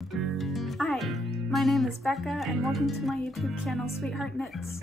Hi, my name is Becca and welcome to my YouTube channel Sweetheart Knits.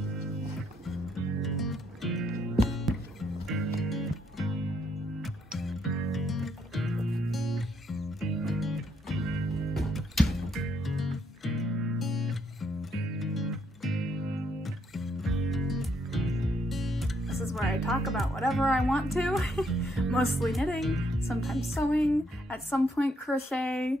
This is where I talk about whatever I want to, mostly knitting, sometimes sewing, at some point crochet.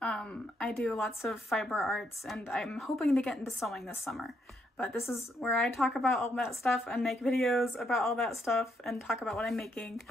Um, I do lots of fiber arts and I'm hoping to get into sewing this summer. But this is where I talk about all that stuff and make videos about all that stuff and talk about what I'm making.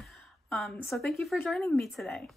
Um, so thank you for joining me today.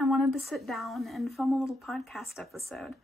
I wanted to sit down and film a little podcast episode.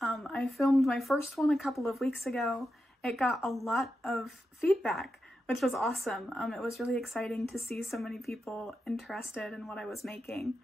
Um, I filmed my first one a couple of weeks ago. It got a lot of feedback, which was awesome. Um, it was really exciting to see so many people interested in what I was making.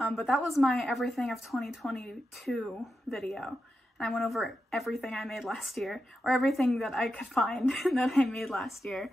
Um, but that was my Everything of 2022 video. And I went over everything I made last year, or everything that I could find that I made last year.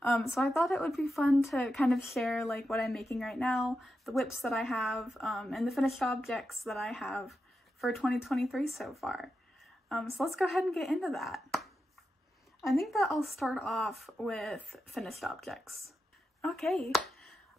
Um, so I thought it would be fun to kind of share like what I'm making right now, the WIPs that I have, um, and the finished objects that I have for 2023 so far. Um, so let's go ahead and get into that. I think that I'll start off with finished objects. Okay,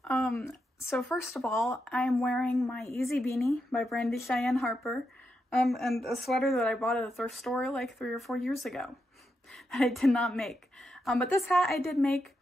um, so first of all, I'm wearing my Easy Beanie by Brandy Cheyenne Harper, um, and a sweater that I bought at a thrift store like three or four years ago that I did not make. Um, but this hat I did make.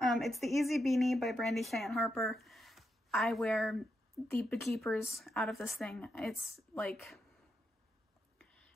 Um, it's the Easy Beanie by Brandy Cheyenne Harper. I wear the bejeepers out of this thing. It's like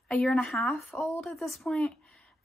a year and a half old at this point,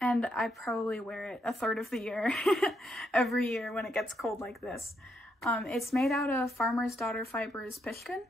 and I probably wear it a third of the year every year when it gets cold like this. Um, it's made out of Farmer's Daughter Fibers Pishkun,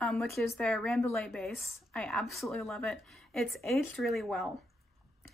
um, which is their Rambouillet base. I absolutely love it. It's aged really well.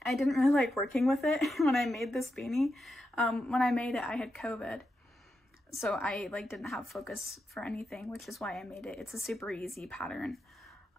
I didn't really like working with it when I made this beanie. Um, when I made it, I had COVID, so I like didn't have focus for anything, which is why I made it. It's a super easy pattern.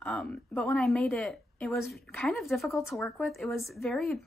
Um, but when I made it, it was kind of difficult to work with. It was very,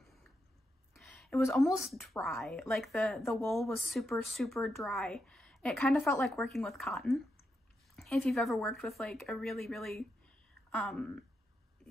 it was almost dry. Like the, the wool was super, super dry. It kind of felt like working with cotton. If you've ever worked with like a really, really um,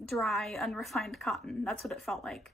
dry, unrefined cotton, that's what it felt like.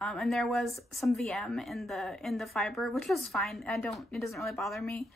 Um, and there was some VM in the in the fiber, which was fine. I don't, it doesn't really bother me.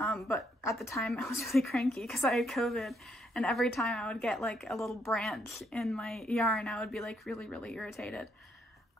Um, but at the time I was really cranky because I had COVID and every time I would get like a little branch in my yarn, I would be like really, really irritated.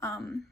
Um,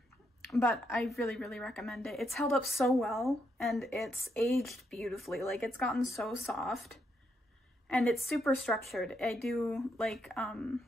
but I really, really recommend it. It's held up so well and it's aged beautifully. Like it's gotten so soft and it's super structured. I do like, um,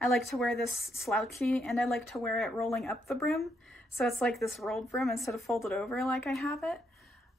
I like to wear this slouchy and I like to wear it rolling up the brim. So it's like this rolled brim instead of folded over like I have it.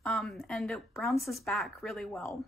Um, and it bounces back really well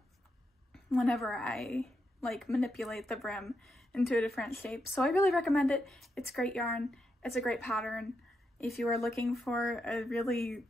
whenever I like manipulate the brim into a different shape. So I really recommend it. It's great yarn. It's a great pattern. If you are looking for a really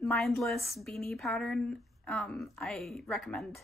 mindless beanie pattern, um, I recommend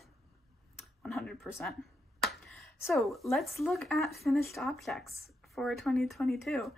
100%. So let's look at finished objects for 2022.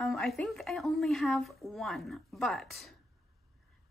Um, I think I only have one, but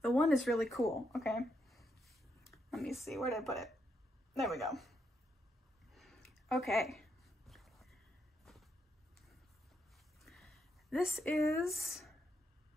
the one is really cool, okay? Let me see, where did I put it? There we go. Okay. This is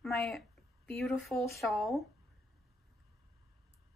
my beautiful shawl.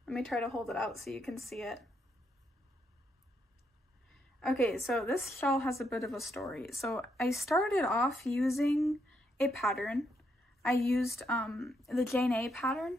Let me try to hold it out so you can see it. Okay, so this shawl has a bit of a story. So I started off using a pattern. I used um, the Jane A pattern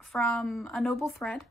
from A Noble Thread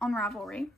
on Ravelry.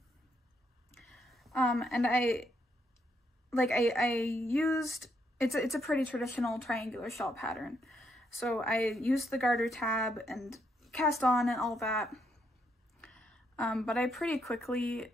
Um, and I, like, I, I used, it's a, it's a pretty traditional triangular shawl pattern. So I used the garter tab and cast on and all that. Um, but I pretty quickly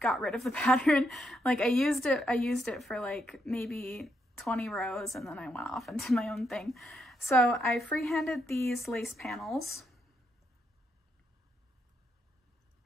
got rid of the pattern. Like I used it, I used it for like maybe 20 rows and then I went off and did my own thing. So I freehanded these lace panels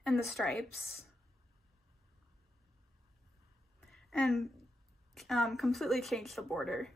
and the stripes and um, completely changed the border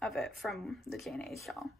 of it from the Jane A shawl.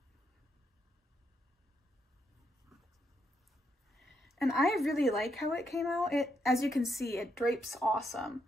And I really like how it came out. It, as you can see, it drapes awesome.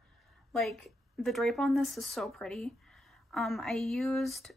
Like, the drape on this is so pretty. Um, I used,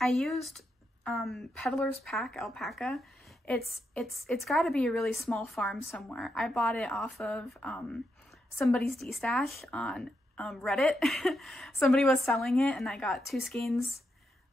I used, um, Peddler's Pack Alpaca. It's, it's, it's gotta be a really small farm somewhere. I bought it off of, um, somebody's D-stash on, um, Reddit. Somebody was selling it and I got two skeins.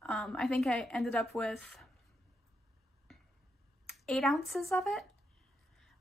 Um, I think I ended up with eight ounces of it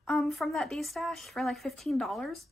um, from that D-stash for like $15.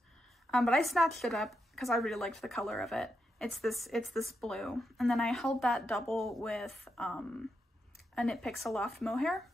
Um, but I snatched it up because I really liked the color of it. It's this, it's this blue. And then I held that double with um, a Knit Picks Aloft mohair,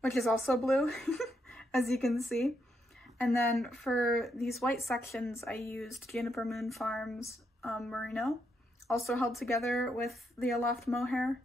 which is also blue, as you can see. And then for these white sections, I used Juniper Moon Farms um, Merino, also held together with the Aloft mohair.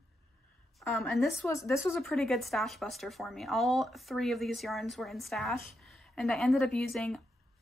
Um, and this was this was a pretty good stash buster for me. All three of these yarns were in stash, and I ended up using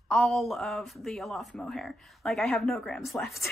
all of the Aloft mohair. Like I have no grams left.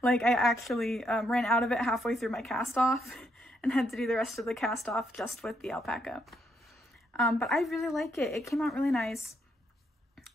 like I actually um, ran out of it halfway through my cast off and had to do the rest of the cast off just with the alpaca. Um, but I really like it. It came out really nice.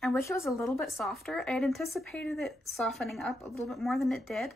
I wish it was a little bit softer. I had anticipated it softening up a little bit more than it did.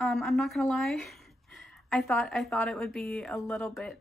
Um, I'm not gonna lie. I thought I thought it would be a little bit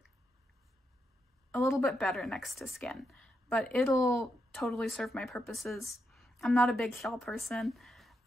a little bit better next to skin, but it'll totally serve my purposes. I'm not a big shell person,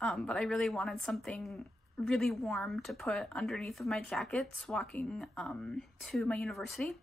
um, but I really wanted something really warm to put underneath of my jackets walking um, to my university.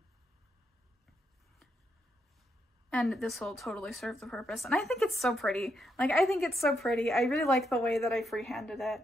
And this will totally serve the purpose. And I think it's so pretty. Like, I think it's so pretty. I really like the way that I freehanded it.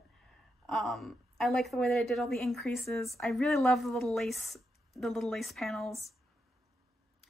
Um, I like the way that I did all the increases. I really love the little lace, the little lace panels.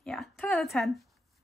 Yeah, 10 out of 10.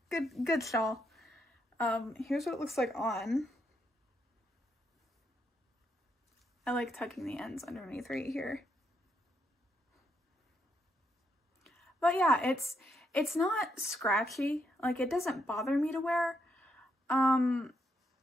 Good, good shawl. Um, here's what it looks like on. I like tucking the ends underneath right here. But yeah, it's it's not scratchy. Like it doesn't bother me to wear. Um,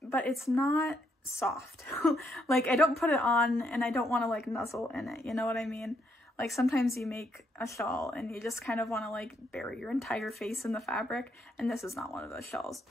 but it's not soft. like I don't put it on and I don't want to like nuzzle in it, you know what I mean? Like sometimes you make a shawl and you just kind of want to like bury your entire face in the fabric and this is not one of those shawls.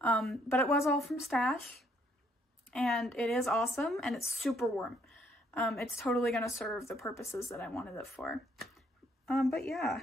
Um, but it was all from Stash and it is awesome and it's super warm. Um, it's totally going to serve the purposes that I wanted it for. Um, but yeah.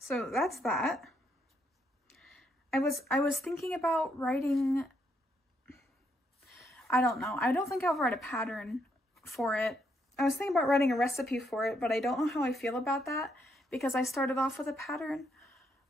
So that's that. I was I was thinking about writing I don't know. I don't think I'll write a pattern for it. I was thinking about writing a recipe for it, but I don't know how I feel about that because I started off with a pattern.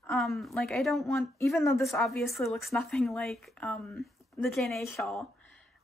Um, like I don't want, even though this obviously looks nothing like um, the Jane A shawl,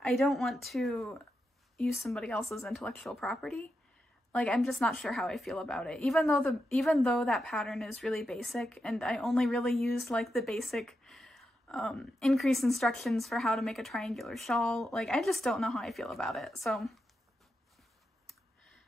I don't want to use somebody else's intellectual property. Like I'm just not sure how I feel about it. Even though the even though that pattern is really basic and I only really used like the basic um, increase instructions for how to make a triangular shawl. Like, I just don't know how I feel about it. So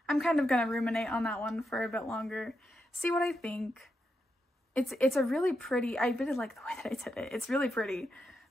I'm kind of going to ruminate on that one for a bit longer, see what I think. It's it's a really pretty, I really like the way that I did it. It's really pretty.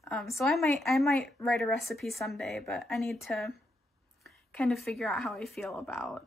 Um, so I might I might write a recipe someday, but I need to kind of figure out how I feel about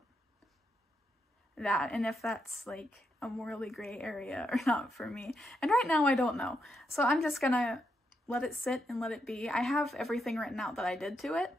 that and if that's like a morally gray area or not for me. And right now I don't know. So I'm just gonna let it sit and let it be. I have everything written out that I did to it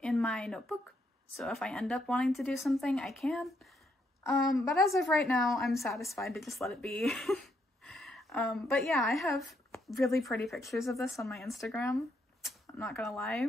in my notebook, so if I end up wanting to do something, I can. Um, but as of right now, I'm satisfied to just let it be. um, but yeah, I have really pretty pictures of this on my Instagram. I'm not gonna lie.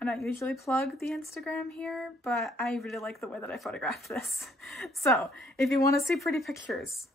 I don't usually plug the Instagram here, but I really like the way that I photographed this. so if you want to see pretty pictures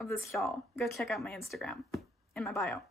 of this shawl, go check out my Instagram in my bio.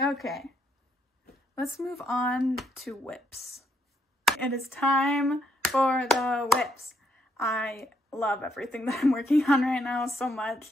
Okay, let's move on to WIPs. It is time for the WIPs. I love everything that I'm working on right now so much.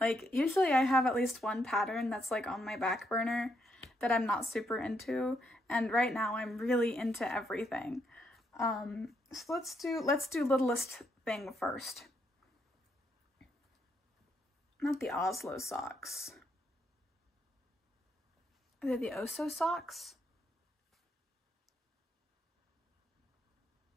Like, usually I have at least one pattern that's like on my back burner that I'm not super into, and right now I'm really into everything. Um, so let's do, let's do littlest thing first. Not the Oslo socks. Are they the Oso socks?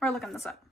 We're looking this up.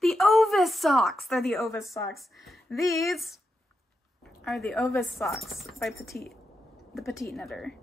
The Ovis socks! They're the Ovis socks. These are the Ovis socks by Petite, the Petite Knitter.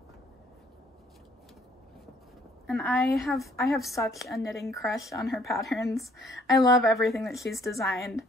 And I have I have such a knitting crush on her patterns. I love everything that she's designed.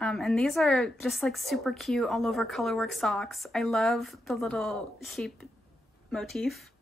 Um, and these are just like super cute all over colorwork socks. I love the little sheep motif.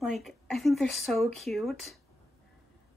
Like, I think they're so cute.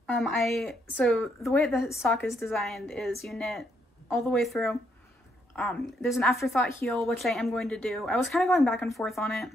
Um, I, so the way the sock is designed is you knit all the way through. Um, there's an afterthought heel, which I am going to do. I was kind of going back and forth on it.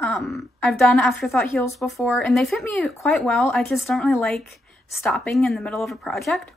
Um, I've done afterthought heels before, and they fit me quite well. I just don't really like stopping in the middle of a project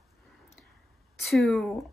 to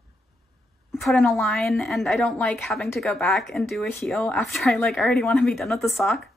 put in a line, and I don't like having to go back and do a heel after I like already want to be done with the sock.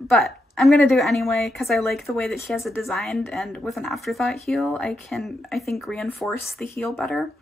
But I'm gonna do it anyway because I like the way that she has it designed, and with an afterthought heel, I can, I think, reinforce the heel better.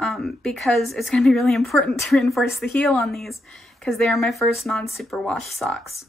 Um, because it's gonna be really important to reinforce the heel on these because they are my first non-superwash socks.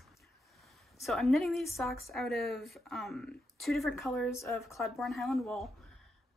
So I'm knitting these socks out of um, two different colors of Cloudborn Highland wool.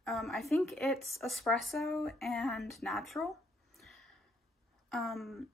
Um, I think it's espresso and natural. Um,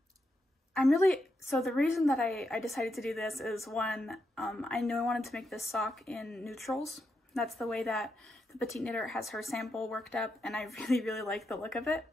I'm really, so the reason that I, I decided to do this is one, um, I knew I wanted to make this sock in neutrals. That's the way that the Petite Knitter has her sample worked up and I really, really like the look of it.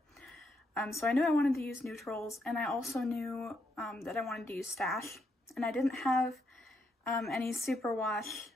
Um, so I knew I wanted to use neutrals and I also knew um, that I wanted to use stash and I didn't have um, any superwash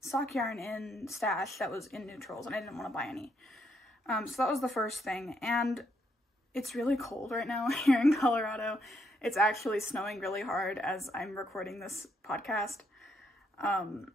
sock yarn in stash that was in neutrals and I didn't want to buy any. Um, so that was the first thing and it's really cold right now here in Colorado. It's actually snowing really hard as I'm recording this podcast. Um,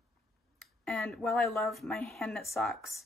and while I love my hand knit socks,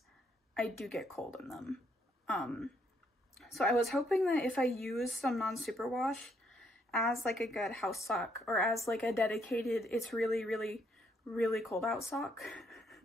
I do get cold in them. Um, so I was hoping that if I use some non-superwash as like a good house sock or as like a dedicated, it's really, really, really cold out sock,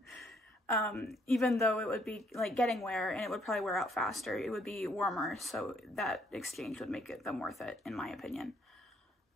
um, even though it would be like getting wear and it would probably wear out faster, it would be warmer. So that exchange would make it them worth it, in my opinion.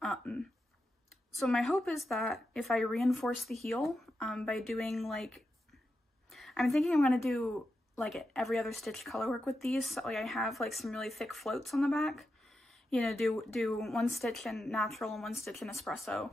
Um, so my hope is that if I reinforce the heel um, by doing like, I'm thinking I'm going to do like every other stitch color work with these. So I have like some really thick floats on the back. You know, do, do one stitch in natural and one stitch in espresso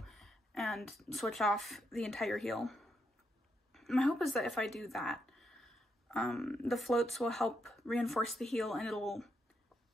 and switch off the entire heel. My hope is that if I do that, um, the floats will help reinforce the heel and it'll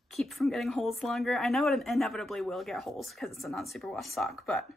keep from getting holes longer. I know it inevitably will get holes because it's a non-superwash sock, but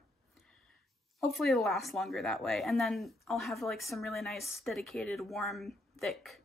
hopefully it'll last longer that way. And then I'll have like some really nice, dedicated, warm, thick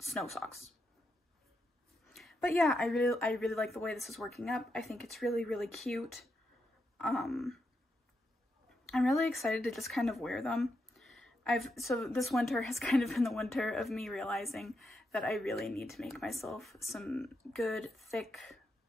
snow socks. But yeah, I really, I really like the way this is working up. I think it's really, really cute. Um, I'm really excited to just kind of wear them. I've, so this winter has kind of been the winter of me realizing that I really need to make myself some good thick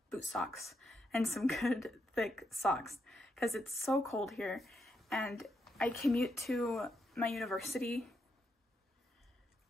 boot socks and some good thick socks because it's so cold here and I commute to my university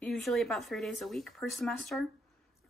usually about three days a week per semester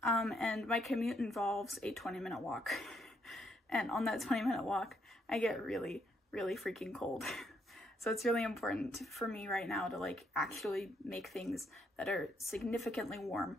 um, and my commute involves a 20 minute walk and on that 20 minute walk I get really really freaking cold so it's really important for me right now to like actually make things that are significantly warm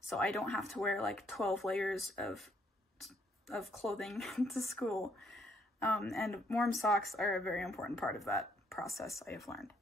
so I don't have to wear like 12 layers of of clothing to school. Um, and warm socks are a very important part of that process, I have learned.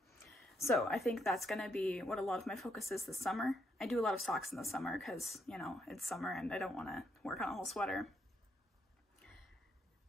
So I think that's going to be what a lot of my focus is this summer. I do a lot of socks in the summer because, you know, it's summer and I don't want to work on a whole sweater.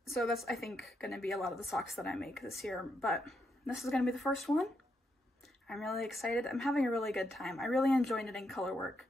So that's, I think, going to be a lot of the socks that I make this year. But this is going to be the first one. I'm really excited. I'm having a really good time. I really enjoy knitting color work.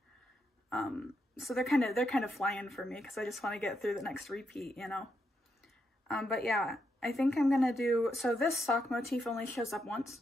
Um, so they're kind of they're kind of flying for me because I just want to get through the next repeat, you know. Um, but yeah, I think I'm gonna do so. This sock motif only shows up once.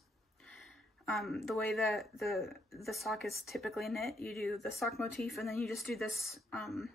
Um, the way that the the sock is typically knit, you do the sock motif and then you just do this um,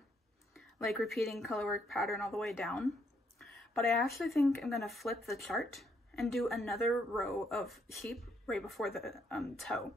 like repeating colorwork pattern all the way down. But I actually think I'm gonna flip the chart and do another row of sheep right before the um, toe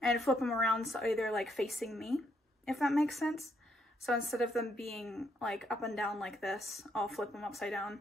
and flip them around so either like facing me if that makes sense. So instead of them being like up and down like this, I'll flip them upside down.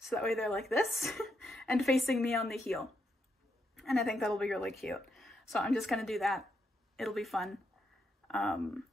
So that way they're like this and facing me on the heel. And I think that'll be really cute. So I'm just gonna do that. It'll be fun. Um,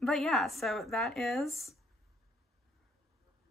but yeah, so that is,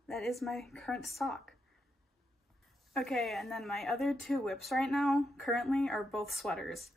that is my current sock. Okay, and then my other two WIPs right now, currently, are both sweaters.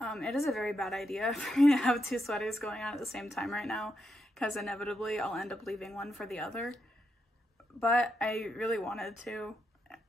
Um, it is a very bad idea for me to have two sweaters going on at the same time right now, because inevitably I'll end up leaving one for the other. But I really wanted to.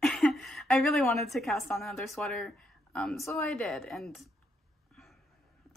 I really wanted to cast on another sweater, um, so I did, and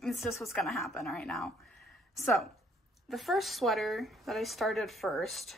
it's just what's gonna happen right now. So, the first sweater that I started first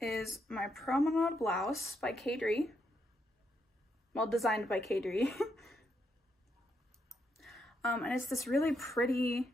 is my Promenade Blouse by Kadri. Well, designed by Kadri. um, and it's this really pretty,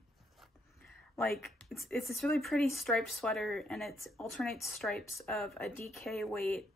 like, it's, it's this really pretty striped sweater and it alternates stripes of a DK weight.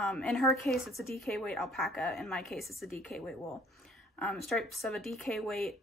Um, in her case, it's a DK weight alpaca. In my case, it's a DK weight wool. Um, stripes of a DK weight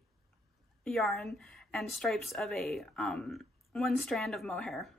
yarn and stripes of a um, one strand of mohair.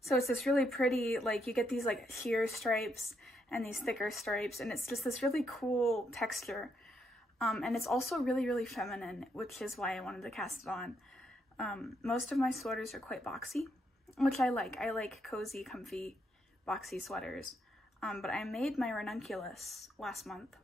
So it's this really pretty, like you get these like sheer stripes and these thicker stripes and it's just this really cool texture. Um, and it's also really, really feminine, which is why I wanted to cast it on. Um, most of my sweaters are quite boxy, which I like. I like cozy, comfy, boxy sweaters. Um, but I made my ranunculus last month.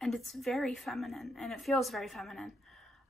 And it's very feminine, and it feels very feminine.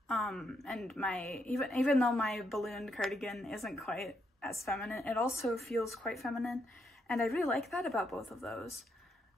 Um, and my, even, even though my balloon cardigan isn't quite as feminine. It also feels quite feminine, and I really like that about both of those.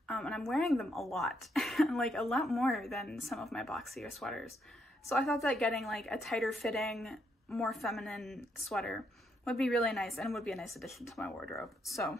Um, and I'm wearing them a lot, like a lot more than some of my boxier sweaters. So I thought that getting like a tighter fitting, more feminine sweater would be really nice and would be a nice addition to my wardrobe. So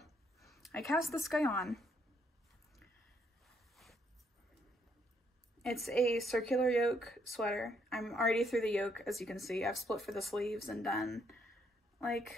I cast this guy on. It's a circular yoke sweater. I'm already through the yoke, as you can see. I've split for the sleeves and done like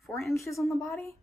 four inches on the body,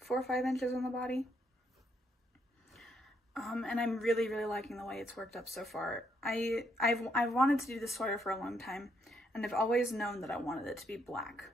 four or five inches on the body. Um, and I'm really, really liking the way it's worked up so far. I, I've, I've wanted to do this sweater for a long time, and I've always known that I wanted it to be black.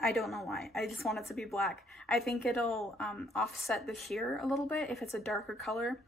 I don't know why. I just want it to be black. I think it'll um, offset the sheer a little bit if it's a darker color.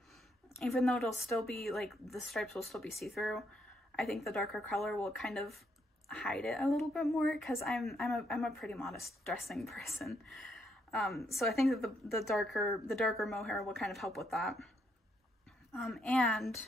Even though it'll still be, like, the stripes will still be see-through, I think the darker color will kind of hide it a little bit more because I'm I'm a I'm a pretty modest dressing person. Um, so I think that the, the darker the darker mohair will kind of help with that. Um, and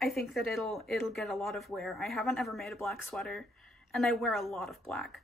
I think that it'll it'll get a lot of wear. I haven't ever made a black sweater and I wear a lot of black.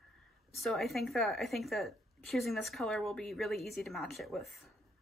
So I think that I think that choosing this color will be really easy to match it with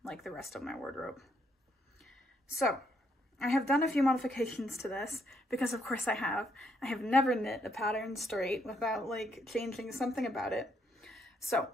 like the rest of my wardrobe. So I have done a few modifications to this, because of course I have. I have never knit a pattern straight without like changing something about it. So,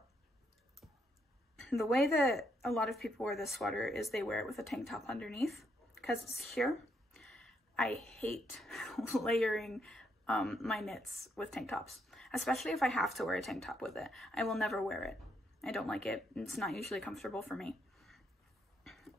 the way that a lot of people wear this sweater is they wear it with a tank top underneath, because it's sheer. I hate layering um, my knits with tank tops, especially if I have to wear a tank top with it. I will never wear it. I don't like it. It's not usually comfortable for me.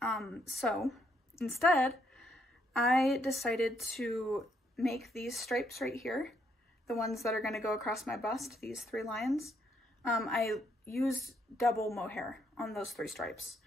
Um, so, instead, I decided to make these stripes right here, the ones that are going to go across my bust, these three lines. Um, I used double mohair on those three stripes.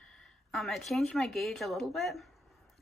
Um, I changed my gauge a little bit,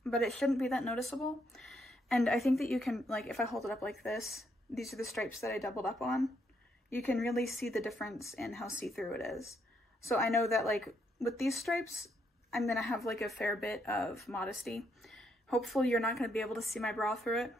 but it shouldn't be that noticeable. And I think that you can, like, if I hold it up like this, these are the stripes that I doubled up on. You can really see the difference in how see-through it is. So I know that, like, with these stripes, I'm going to have, like, a fair bit of modesty. Hopefully you're not going to be able to see my bra through it.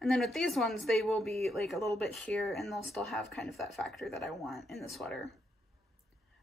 And then with these ones, they will be like a little bit sheer and they'll still have kind of that factor that I want in the sweater.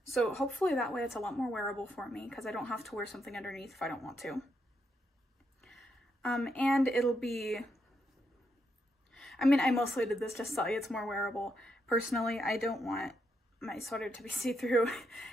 So hopefully that way it's a lot more wearable for me because I don't have to wear something underneath if I don't want to. Um, and it'll be, I mean, I mostly did this just so it's more wearable. Personally, I don't want my sweater to be see-through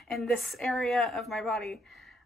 in this area of my body.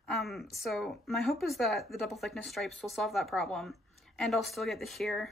Um, so my hope is that the double thickness stripes will solve that problem and I'll still get the sheer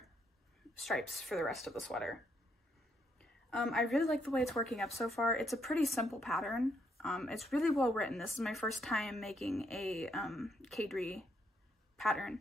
stripes for the rest of the sweater. Um, I really like the way it's working up so far. It's a pretty simple pattern. Um, it's really well written. This is my first time making a um, Kadri pattern.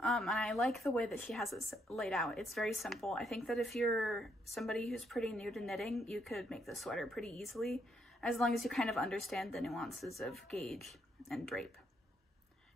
Um, and I like the way that she has it laid out. It's very simple. I think that if you're somebody who's pretty new to knitting, you could make this sweater pretty easily, as long as you kind of understand the nuances of gauge and drape.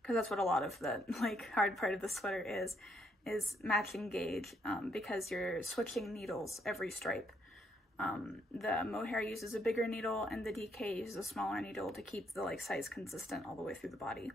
because that's what a lot of the like hard part of the sweater is, is matching gauge um, because you're switching needles every stripe. Um, the mohair uses a bigger needle and the DK uses a smaller needle to keep the like size consistent all the way through the body.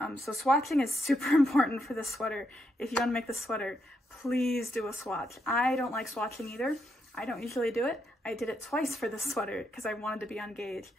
Um, so swatching is super important for the sweater. If you want to make the sweater, please do a swatch. I don't like swatching either. I don't usually do it. I did it twice for this sweater because I wanted to be on gauge.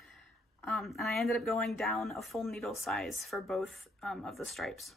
Um, and I ended up going down a full needle size for both um, of the stripes.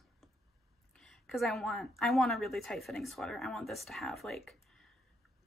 Because I want, I want a really tight fitting sweater. I want this to have like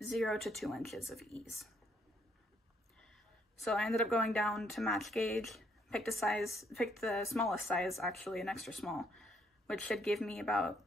zero to two inches of ease. So I ended up going down to match gauge, picked a size, picked the smallest size, actually an extra small, which should give me about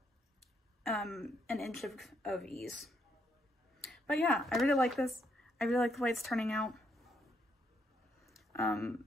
um, an inch of, of ease. But yeah, I really like this. I really like the way it's turning out. Um,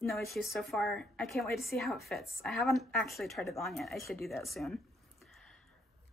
no issues so far. I can't wait to see how it fits. I haven't actually tried it on yet. I should do that soon.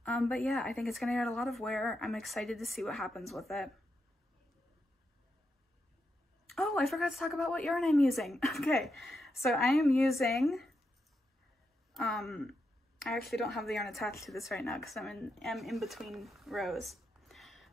Um, but yeah, I think it's going to get a lot of wear. I'm excited to see what happens with it. Oh, I forgot to talk about what yarn I'm using. Okay, so I am using, um, I actually don't have the yarn attached to this right now because I'm in, I'm in between rows.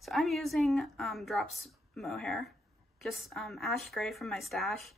So I'm using um, Drops Mohair, just um, ash gray from my stash.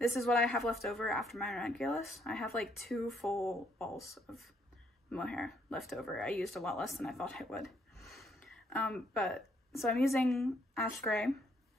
This is what I have left over after my ranunculus. I have like two full balls of mohair left over. I used a lot less than I thought I would. Um, but, so I'm using ash gray,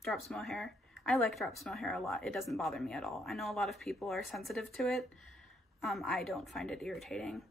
Drops Mohair. I like Drops Mohair a lot. It doesn't bother me at all. I know a lot of people are sensitive to it. Um, I don't find it irritating.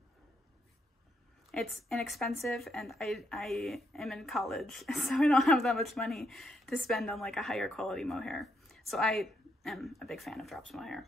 It's inexpensive and I, I am in college, so I don't have that much money to spend on like a higher quality mohair. So I am a big fan of Drops Mohair.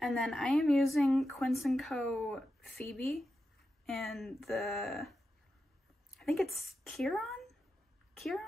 And then I am using Quince & Co. Phoebe and the, I think it's Kieran? Kieran?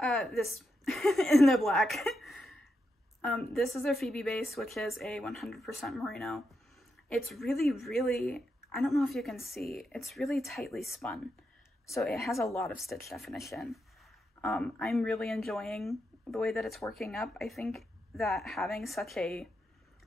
Uh, this, in the black. um, this is their Phoebe base, which is a 100% merino. It's really, really I don't know if you can see, it's really tightly spun. So it has a lot of stitch definition. Um, I'm really enjoying the way that it's working up. I think that having such a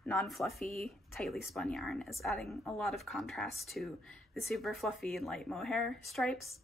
non-fluffy, tightly spun yarn is adding a lot of contrast to the super fluffy and light mohair stripes.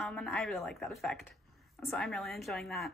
Um, and I really like that effect. So I'm really enjoying that.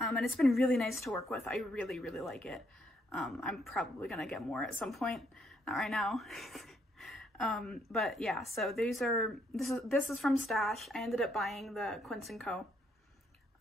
Um, and it's been really nice to work with. I really, really like it. Um, I'm probably gonna get more at some point. Not right now. Um, but yeah, so these are, this is, this is from Stash. I ended up buying the Quince & Co.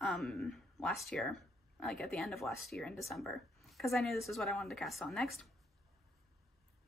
Um, last year, like at the end of last year in December, because I knew this is what I wanted to cast on next.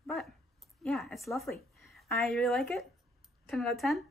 But yeah, it's lovely. I really like it. 10 out of 10.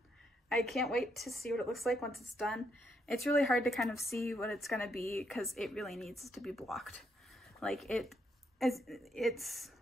I can't wait to see what it looks like once it's done. It's really hard to kind of see what it's going to be because it really needs to be blocked. Like it is, it's,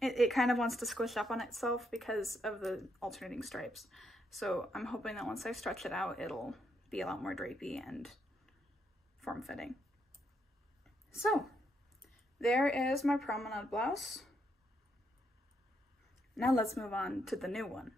it, it kind of wants to squish up on itself because of the alternating stripes. So I'm hoping that once I stretch it out, it'll be a lot more drapey and form-fitting. So there is my promenade blouse. Now let's move on to the new one.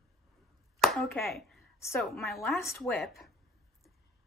Okay, so my last WIP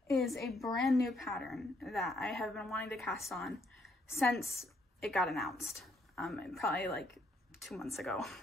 is a brand new pattern that I have been wanting to cast on since it got announced. Um, probably like two months ago.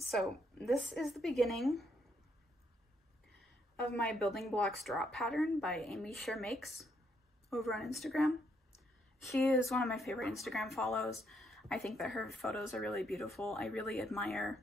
So this is the beginning of my building blocks drop pattern by Amy Sure Makes over on Instagram. She is one of my favorite Instagram follows. I think that her photos are really beautiful. I really admire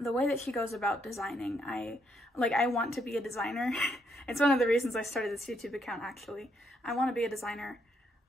the way that she goes about designing. I like I want to be a designer. it's one of the reasons I started this YouTube account actually. I want to be a designer.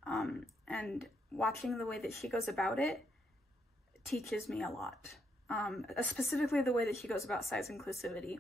Um, and watching the way that she goes about it teaches me a lot. Um, specifically the way that she goes about size inclusivity.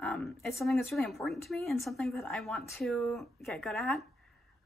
Um, it's something that's really important to me and something that I want to get good at.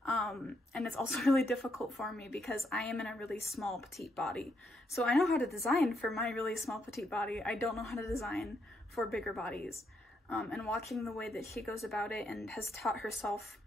Um, and it's also really difficult for me because I am in a really small petite body. So I know how to design for my really small petite body. I don't know how to design for bigger bodies. Um, and watching the way that she goes about it and has taught herself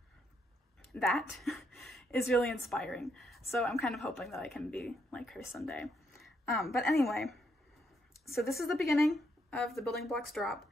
that is really inspiring. So I'm kind of hoping that I can be like her someday. Um, but anyway, so this is the beginning of the building blocks drop.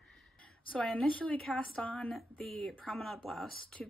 So I initially cast on the promenade blouse to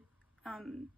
um,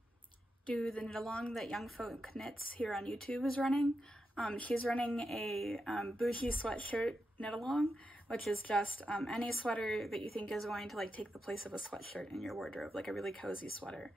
do the knit along that Youngfolk Knits here on YouTube is running. Um, she's running a um, bougie sweatshirt knit along, which is just um, any sweater that you think is going to like take the place of a sweatshirt in your wardrobe, like a really cozy sweater.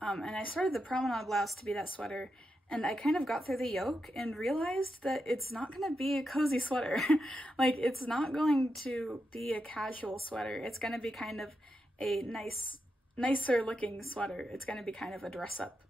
Um, and I started the promenade blouse to be that sweater, and I kind of got through the yoke and realized that it's not going to be a cozy sweater. like, it's not going to be a casual sweater. It's going to be kind of a nice, nicer looking sweater. It's going to be kind of a dress up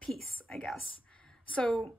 piece, I guess. So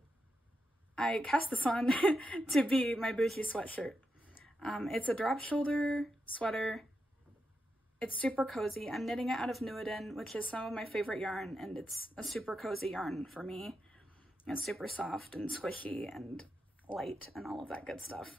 I cast this on to be my bougie sweatshirt. Um, it's a drop shoulder sweater. It's super cozy. I'm knitting it out of Nuuden, which is some of my favorite yarn, and it's a super cozy yarn for me. It's super soft and squishy and light and all of that good stuff.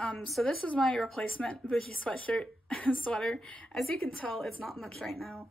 Um, so this is my replacement bougie sweatshirt sweater. As you can tell, it's not much right now.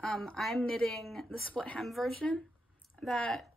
Um, I'm knitting the split hem version that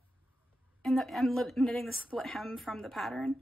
in the I'm knitting the split hem from the pattern.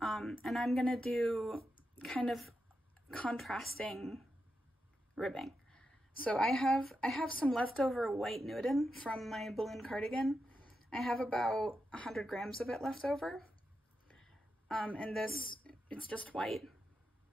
Um, and I'm gonna do kind of contrasting ribbing. So I have I have some leftover white Nuuden from my balloon cardigan. I have about 100 grams of it left over. Um, and this, it's just white.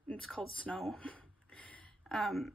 It's called Snow. Um,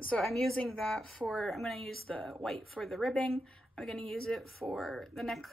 so I'm using that for, I'm going to use the white for the ribbing. I'm going to use it for the neck,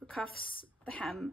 the cuffs, the hem,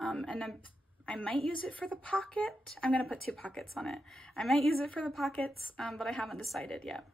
um, and then I might use it for the pocket. I'm going to put two pockets on it. I might use it for the pockets, um, but I haven't decided yet.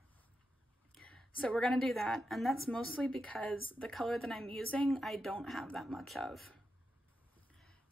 So we're going to do that, and that's mostly because the color that I'm using, I don't have that much of.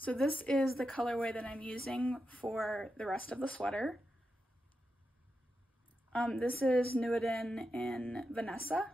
So this is the colorway that I'm using for the rest of the sweater. Um, this is Nuuden in Vanessa.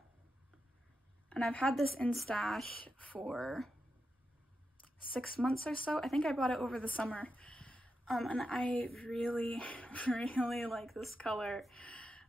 And I've had this in stash for six months or so. I think I bought it over the summer. Um, and I really, really like this color.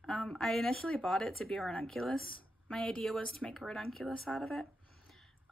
Um, I initially bought it to be a ranunculus. My idea was to make a ranunculus out of it.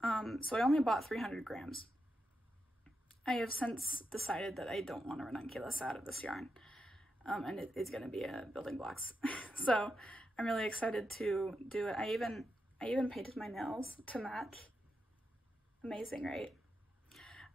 Um, so I only bought 300 grams. I have since decided that I don't want a ranunculus out of this yarn um, and it, it's going to be a building blocks. so I'm really excited to do it. I even I even painted my nails to match. Amazing, right?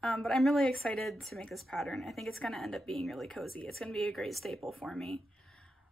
Um, but I'm really excited to make this pattern. I think it's going to end up being really cozy. It's going to be a great staple for me.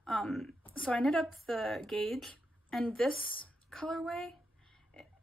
Um, so I knit up the gauge, and this colorway,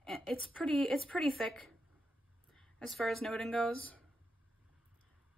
it, it's pretty it's pretty thick as far as Nuuden goes.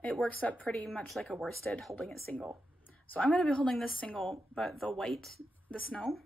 It works up pretty much like a worsted holding it single. So I'm going to be holding this single, but the white, the snow,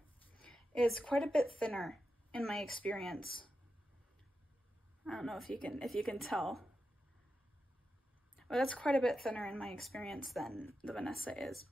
is quite a bit thinner in my experience. I don't know if you can if you can tell. But that's quite a bit thinner in my experience than the Vanessa is.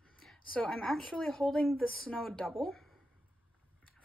So I'm actually holding the snow double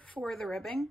for the ribbing.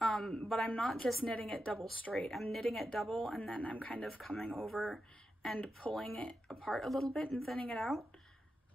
Um, but I'm not just knitting it double straight. I'm knitting it double and then I'm kind of coming over and pulling it apart a little bit and thinning it out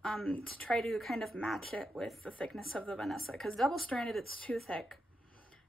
um, to try to kind of match it with the thickness of the Vanessa because double-stranded it's too thick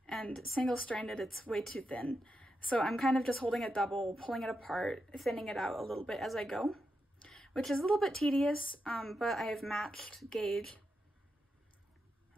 and single-stranded it's way too thin. So I'm kind of just holding it double, pulling it apart, thinning it out a little bit as I go, which is a little bit tedious, um, but I have matched gauge.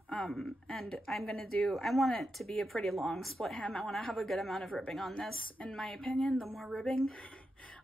Um, and I'm gonna do, I want it to be a pretty long split hem. I wanna have a good amount of ribbing on this. In my opinion, the more ribbing,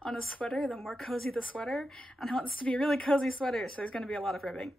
on a sweater, the more cozy the sweater. And I want this to be a really cozy sweater, so there's gonna be a lot of ribbing.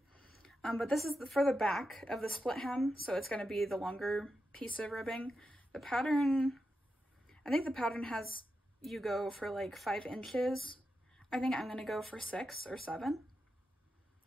Um, but this is the, for the back of the split hem, so it's gonna be the longer piece of ribbing. The pattern, I think the pattern has you go for like five inches. I think I'm gonna go for six or seven.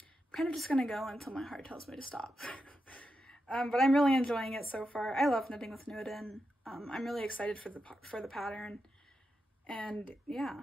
I'm kind of just gonna go until my heart tells me to stop. um, but I'm really enjoying it so far. I love knitting with Nuuden. Um, I'm really excited for the for the pattern. And yeah,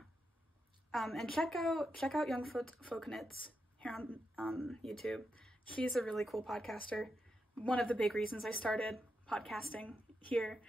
um, and check out check out Youngfolk Knits here on um, YouTube. She's a really cool podcaster. One of the big reasons I started podcasting here.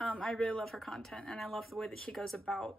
Um, I really love her content and I love the way that she goes about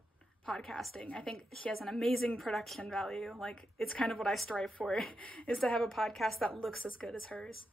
podcasting. I think she has an amazing production value. Like it's kind of what I strive for is to have a podcast that looks as good as hers.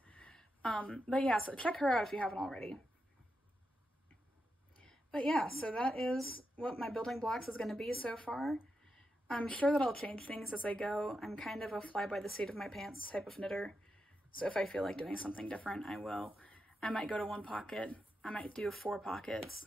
Um, but yeah, so check her out if you haven't already. But yeah, so that is what my building blocks is going to be so far. I'm sure that I'll change things as I go. I'm kind of a fly by the seat of my pants type of knitter. So if I feel like doing something different, I will. I might go to one pocket. I might do four pockets.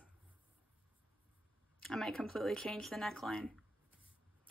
I might completely change the neckline,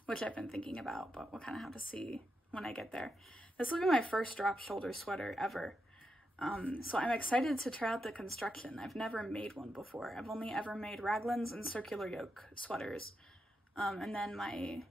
which I've been thinking about, but we'll kind of have to see when I get there. This will be my first drop shoulder sweater ever. Um, so I'm excited to try out the construction. I've never made one before. I've only ever made raglans and circular yoke sweaters. Um, and then my,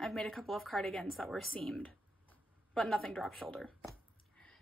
I've made a couple of cardigans that were seamed, but nothing drop shoulder.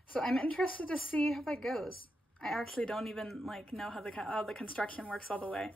So I'm interested to see how that goes. I actually don't even like know how the, how the construction works all the way.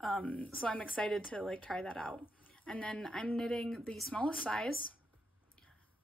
Um, so I'm excited to like try that out. And then I'm knitting the smallest size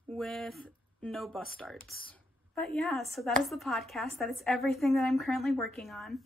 with no bust darts. But yeah, so that is the podcast. That is everything that I'm currently working on.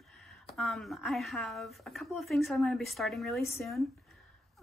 Um, I have a couple of things I'm going to be starting really soon.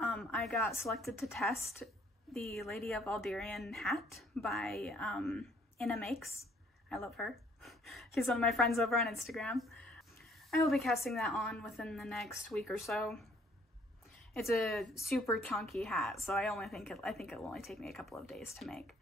Um, I got selected to test the Lady of Alderian hat by um, Inna Makes. I love her. She's one of my friends over on Instagram. I will be casting that on within the next week or so. It's a super chunky hat, so I only think it, I think it will only take me a couple of days to make.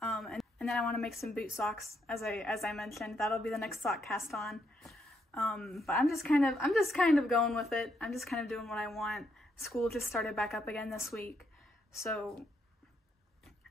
Um, and and then I want to make some boot socks, as I as I mentioned. That'll be the next sock cast on. Um, but I'm just kind of I'm just kind of going with it. I'm just kind of doing what I want. School just started back up again this week, so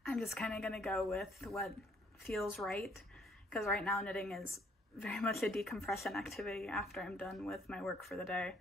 I'm just kind of gonna go with what feels right. Because right now knitting is very much a decompression activity after I'm done with my work for the day.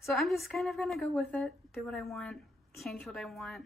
So I'm just kind of gonna go with it, do what I want, change what I want,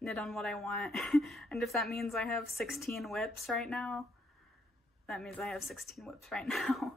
knit on what I want. and if that means I have 16 WIPs right now, that means I have 16 WIPs right now.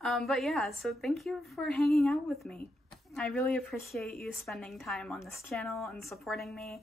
um, but yeah, so thank you for hanging out with me. I really appreciate you spending time on this channel and supporting me.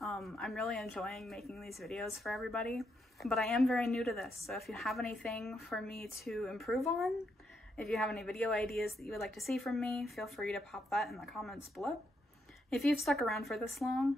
Um, I'm really enjoying making these videos for everybody, but I am very new to this, so if you have anything for me to improve on, if you have any video ideas that you would like to see from me, feel free to pop that in the comments below. If you've stuck around for this long,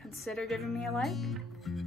consider giving me a like.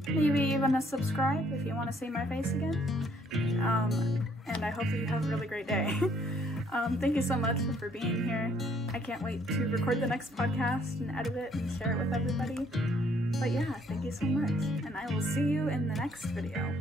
Maybe even a subscribe if you want to see my face again. Um, and I hope that you have a really great day. um, thank you so much for being here. I can't wait to record the next podcast and edit it and share it with everybody. But yeah, thank you so much. And I will see you in the next video.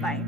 Bye.